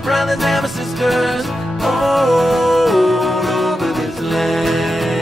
brothers and my sisters all over this land.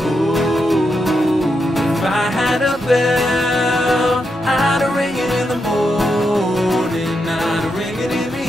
Oh, if I had a bell, I'd ring it in the morning, I'd ring it in the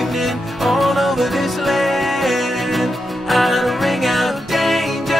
evening, all over this land. I'd ring out danger,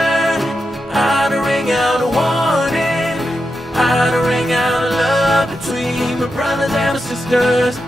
I'd ring out warning, I'd ring out love between my brothers and my sisters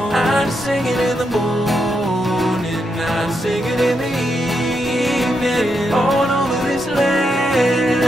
I sing it in the morning, I'd sing it in the evening, all over this land.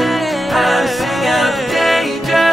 I'd sing out danger,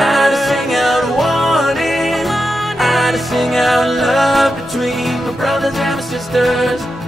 I'd sing out warning, I'd sing out love between my brothers and my sisters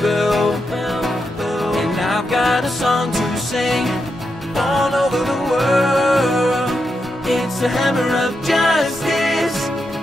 Bill, and I've got a song to sing all over the world. It's hammer of justice,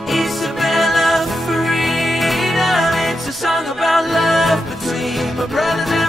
it's the bell of freedom, it's a song about love between my brothers